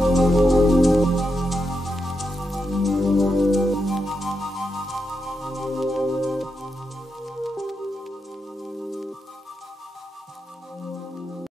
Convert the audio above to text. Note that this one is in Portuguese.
Música